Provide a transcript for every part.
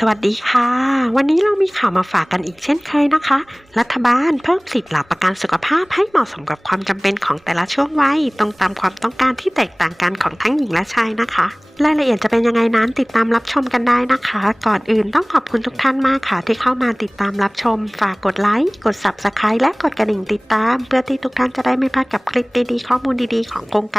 สวัสดีค่ะ วันนี้เรามีข่าวมาฝากกันอีกเช่นเคยนะคะ รัฐบาลเพิ่มสิทธิ์หลักประกันสุขภาพให้เหมาะสมกับความจำเป็นของแต่ละช่วงวัยตรงตามความต้องการที่แตกต่างกันของทั้งหญิงและชายนะคะ รายละเอียดจะเป็นยังไงนั้นติดตามรับชมกันได้นะคะ ก่อนอื่นต้องขอบคุณทุกท่านมากค่ะ ที่เข้ามาติดตามรับชม ฝากกดไลค์กด subscribe และกดกระดิ่งติดตาม เพื่อที่ทุกท่านจะได้ไม่พลาดกับคลิปดีๆข้อมูลดีๆของโครงก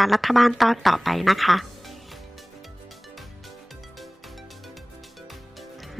ารรัฐบาลตอนต่อไปนะคะ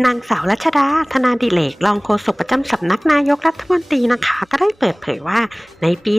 นางสาวรัชดา ธนาดิเลก รองโฆษกประจำสำนักนายกรัฐมนตรีนะคะ ก็ได้เปิดเผยว่าในปี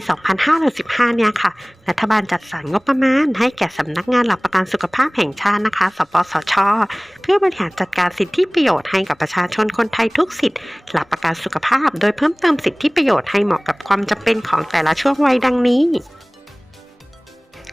2515 เนี่ยค่ะ รัฐบาลจัดสรรงบประมาณ ให้แก่สำนักงานหลักประกันสุขภาพแห่งชาตินะคะ สปสช เพื่อบริหารจัดการสิทธิประโยชน์ให้กับประชาชนคนไทยทุกสิทธิ์หลักประกันสุขภาพ โดยเพิ่มเติมสิทธิประโยชน์ให้เหมาะกับความจำเป็นของแต่ละช่วงวัยดังนี้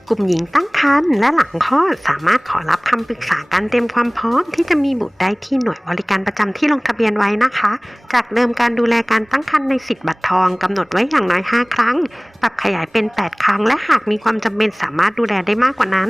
กลุ่มหญิงตั้งครรภ์และหลังคลอดสามารถขอรับคำปรึกษาการเตรียมความพร้อมที่จะมีบุตรได้ที่หน่วยบริการประจำที่ลงทะเบียนไว้นะคะ จากเดิมการดูแลการตั้งครรภ์ในสิทธิ์บัตรทองกำหนดไว้อย่างน้อย 5 ครั้ง ปรับขยายเป็น 8 ครั้ง และหากมีความจำเป็นสามารถดูแลได้มากกว่านั้น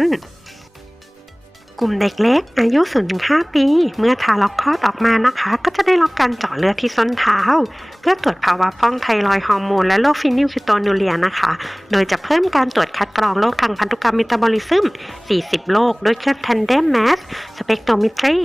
กลุ่มเด็กเล็กอายุ 0-5 ปี เมื่อทารกคลอดออกมานะคะ ก็จะได้รับการเจาะเลือดที่ส้นเท้า เพื่อตรวจภาวะฟ้องไทรอยฮอร์โมนและโรคฟินิลคิโตนูเรียนะคะ โดยจะเพิ่มการตรวจคัดกรองโรคทางพันธุกรรมเมตาบอลิซึม 40 โรคด้วยเครื่องแทนเดมแมสสเปกโตมิตรี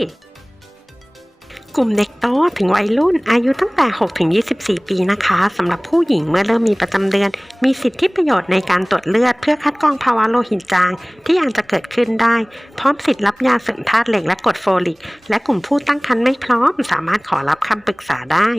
กลุ่มเด็กโตถึงวัยรุ่นอายุตั้งแต่ 6 ถึง 24 ปีนะคะสำหรับผู้หญิงเมื่อเริ่มมีประจำเดือน มีสิทธิประโยชน์ในการตรวจเลือด เพื่อคัดกรองภาวะโลหิตจาง ที่ยังจะเกิดขึ้นได้ พร้อมสิทธิ์รับยาเสริมธาตุเหล็กและกรดโฟลิก และกลุ่มผู้ตั้งครรภ์ไม่พร้อม สามารถขอรับคำปรึกษาได้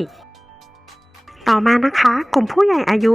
ต่อมานะคะ กลุ่มผู้ใหญ่อายุ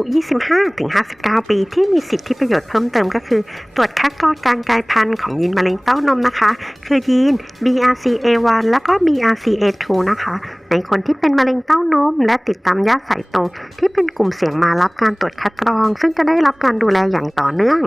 25-59 ปี ที่มีสิทธิประโยชน์เพิ่มเติมก็คือ ตรวจคัดกรองการกลายพันธุ์ของยีนมะเร็งเต้านมนะคะ คือยีน BRCA1 แล้วก็ BRCA2 นะคะ ในคนที่เป็นมะเร็งเต้านม และติดตามญาติสายตรงที่เป็นกลุ่มเสี่ยงมารับการตรวจคัดกรอง ซึ่งจะได้รับการดูแลอย่างต่อเนื่อง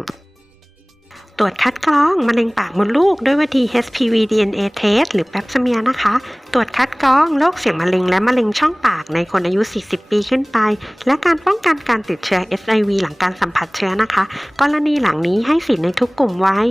ตรวจคัดกรองมะเร็งปากมดลูกด้วยวิธี HPV DNA test หรือแปปสเมียนะคะ ตรวจคัดกรองโรคเสี่ยงมะเร็งและมะเร็งช่องปากในคนอายุ 40 ปีขึ้นไป และการป้องกันการติดเชื้อ HIV หลังการสัมผัสเชื้อนะคะ กรณีหลังนี้ให้สิทธิ์ในทุกกลุ่มวัย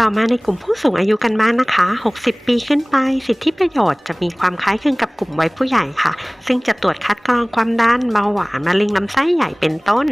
ต่อมาในกลุ่มผู้สูงอายุกันบ้างนะคะ 60 ปีขึ้นไป สิทธิประโยชน์จะมีความคล้ายคลึงกับกลุ่มวัยผู้ใหญ่ค่ะ ซึ่งจะตรวจคัดกรองความดันเบาหวานมะเร็งลำไส้ใหญ่เป็นต้น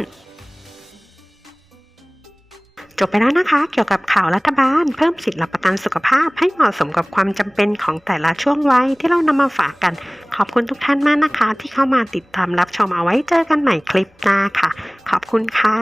จบไปแล้วนะคะ เกี่ยวกับข่าวรัฐบาล เพิ่มสิทธิ์รับประกันสุขภาพให้เหมาะสมกับความจำเป็นของแต่ละช่วงวัยที่เรานำมาฝากกัน ขอบคุณทุกท่านมากนะคะ ที่เข้ามาติดตามรับชมเอาไว้เจอกันใหม่คลิปหน้าค่ะ ขอบคุณค่ะ